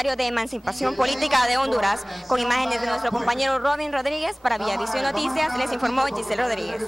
de Emancipación Política de Honduras. Con imágenes de nuestro compañero Robin Rodríguez para Villavisión Noticias, les informó Giselle Rodríguez.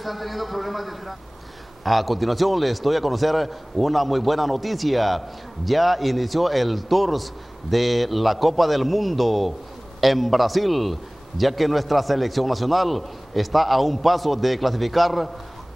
A continuación les estoy a conocer una muy buena noticia. Ya inició el tour de la Copa del Mundo en Brasil, ya que nuestra selección nacional está a un paso de clasificar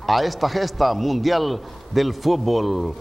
a esta gesta mundial del fútbol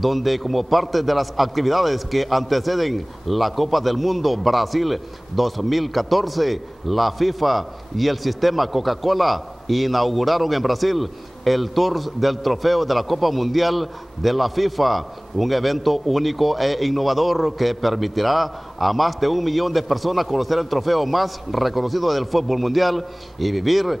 donde como parte de las actividades que anteceden la Copa del Mundo Brasil 2014, la FIFA y el sistema Coca-Cola inauguraron en Brasil el Tour del Trofeo de la Copa Mundial de la FIFA, un evento único e innovador que permitirá a más de un millón de personas conocer el trofeo más reconocido del fútbol mundial y vivir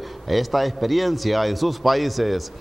esta experiencia en sus países.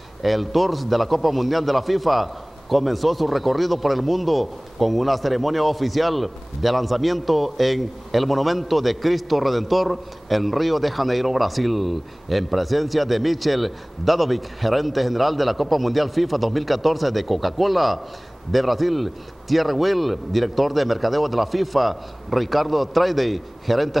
El Tour de la Copa Mundial de la FIFA comenzó su recorrido por el mundo con una ceremonia oficial de lanzamiento en el Monumento de Cristo Redentor en Río de Janeiro, Brasil, en presencia de Michel Dadovic, gerente general de la Copa Mundial FIFA 2014 de Coca-Cola de Brasil, Thierry Will, director de mercadeo de la FIFA, Ricardo Traidey, gerente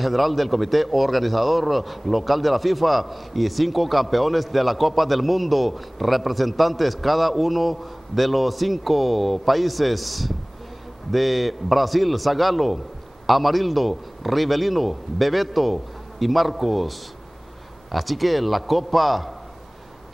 general del comité organizador local de la FIFA y cinco campeones de la Copa del Mundo, representantes cada uno de los cinco países de Brasil, Zagalo, Amarildo, Rivelino, Bebeto y Marcos. Así que la Copa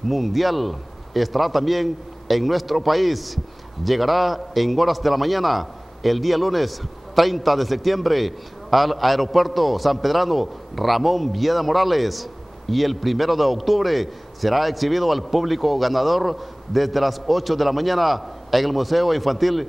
Mundial estará también en nuestro país. Llegará en horas de la mañana, el día lunes 30 de septiembre, al aeropuerto San Pedrano Ramón Vieda Morales y el primero de octubre será exhibido al público ganador desde las 8 de la mañana en el Museo Infantil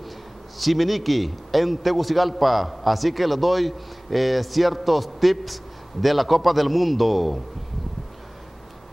Chiminiqui en Tegucigalpa. Así que les doy eh, ciertos tips de la Copa del Mundo.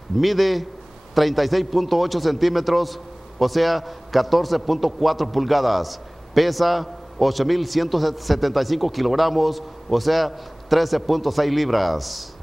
Mide 36.8 centímetros, o sea, 14.4 pulgadas. Pesa 8.175 kilogramos, o sea, 13.6 libras.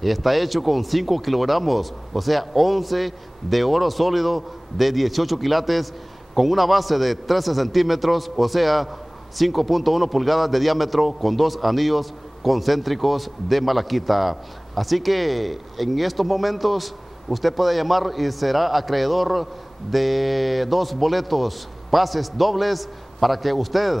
Está hecho con 5 kilogramos, o sea, 11 de oro sólido de 18 quilates con una base de 13 centímetros, o sea, 5.1 pulgadas de diámetro con dos anillos concéntricos de malaquita. Así que en estos momentos usted puede llamar y será acreedor de dos boletos, pases dobles, para que usted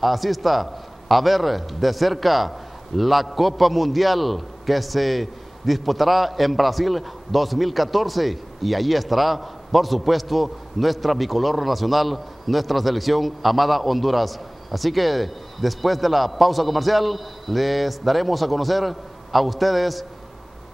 asista a ver de cerca la Copa Mundial que se disputará en Brasil 2014 y allí estará, por supuesto, nuestra bicolor nacional, nuestra selección amada Honduras. Así que después de la pausa comercial les daremos a conocer a ustedes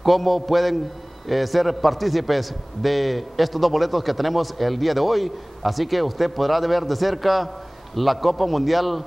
cómo pueden eh, ser partícipes de estos dos boletos que tenemos el día de hoy. Así que usted podrá ver de cerca la Copa Mundial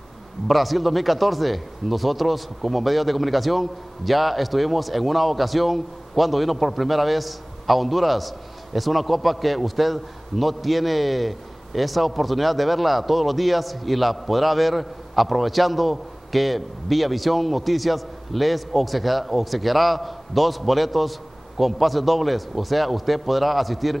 Brasil 2014, nosotros como medios de comunicación ya estuvimos en una ocasión cuando vino por primera vez a Honduras. Es una copa que usted no tiene esa oportunidad de verla todos los días y la podrá ver aprovechando que Vía Visión Noticias les obsequiará dos boletos con pases dobles, o sea, usted podrá asistir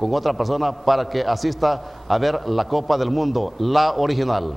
con otra persona para que asista a ver la Copa del Mundo, la original.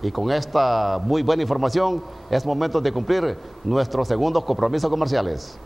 Y con esta muy buena información es momento de cumplir nuestros segundos compromisos comerciales.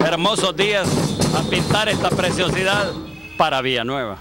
Hermosos días a pintar esta preciosidad para Villanueva.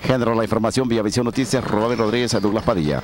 Generó la información Villavisión Noticias, Robert Rodríguez Douglas Padilla.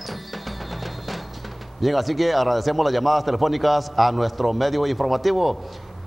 Bien, así que agradecemos las llamadas telefónicas a nuestro medio informativo.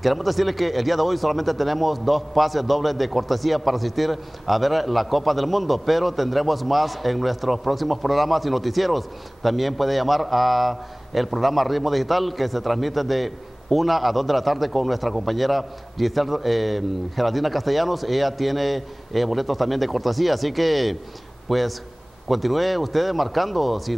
Queremos decirles que el día de hoy solamente tenemos dos pases dobles de cortesía para asistir a ver la Copa del Mundo, pero tendremos más en nuestros próximos programas y noticieros. También puede llamar a el programa Ritmo Digital que se transmite de una a dos de la tarde con nuestra compañera Giselle eh, Geraldina Castellanos. Ella tiene eh, boletos también de cortesía, así que pues continúe usted marcando, si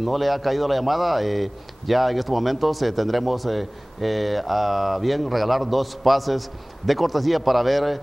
no le ha caído la llamada, eh, ya en estos momentos eh, tendremos eh, a bien regalar dos pases de cortesía para ver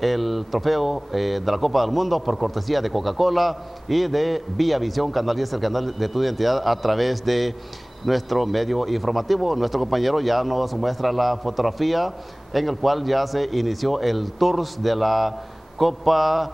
el trofeo de la Copa del Mundo por cortesía de Coca-Cola y de Vía Visión, Canal 10, el canal de tu identidad a través de nuestro medio informativo. Nuestro compañero ya nos muestra la fotografía en el cual ya se inició el tour de la Copa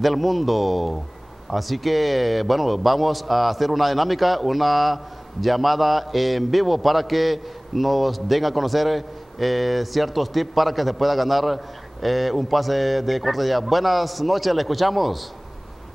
del Mundo. Así que, bueno, vamos a hacer una dinámica, una llamada en vivo para que nos den a conocer eh, ciertos tips para que se pueda ganar eh, un pase de cortesía. Buenas noches, le escuchamos.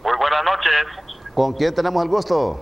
Muy buenas noches. ¿Con quién tenemos el gusto?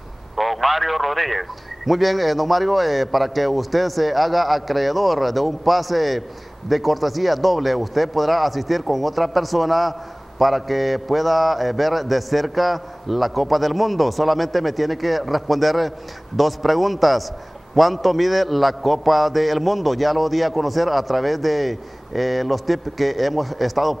Con Mario Rodríguez. Muy bien, eh, don Mario, para que usted se haga acreedor de un pase de cortesía doble, usted podrá asistir con otra persona para que pueda eh, ver de cerca la Copa del Mundo. Solamente me tiene que responder dos preguntas. ¿Cuánto mide la Copa del Mundo? Ya lo di a conocer a través de eh, los tips que hemos estado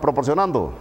proporcionando.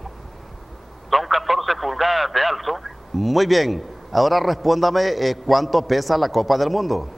Son 14 pulgadas de alto. Muy bien. Ahora respóndame eh, cuánto pesa la Copa del Mundo.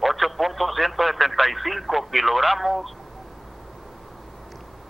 8.175 kilogramos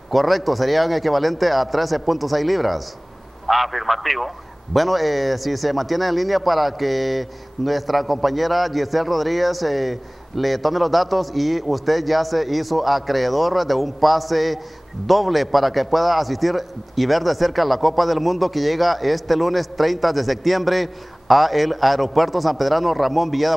Correcto, serían equivalente a 13.6 libras. Afirmativo. Bueno, eh, si se mantiene en línea para que nuestra compañera Giselle Rodríguez eh, le tome los datos y usted ya se hizo acreedor de un pase doble para que pueda asistir y ver de cerca la Copa del Mundo que llega este lunes 30 de septiembre a el aeropuerto San Pedrano Ramón Villada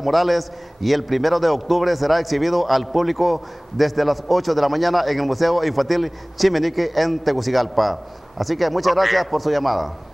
Morales y el primero de octubre será exhibido al público desde las 8 de la mañana en el Museo Infantil Chimenique en Tegucigalpa. Así que muchas gracias por su llamada.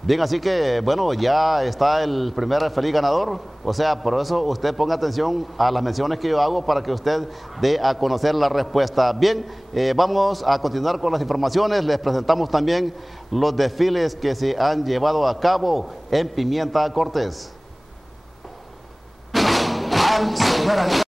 Bien, así que bueno, ya está el primer feliz ganador. O sea, por eso usted ponga atención a las menciones que yo hago para que usted dé a conocer la respuesta. Bien, eh, vamos a continuar con las informaciones. Les presentamos también los desfiles que se han llevado a cabo en Pimienta Cortés.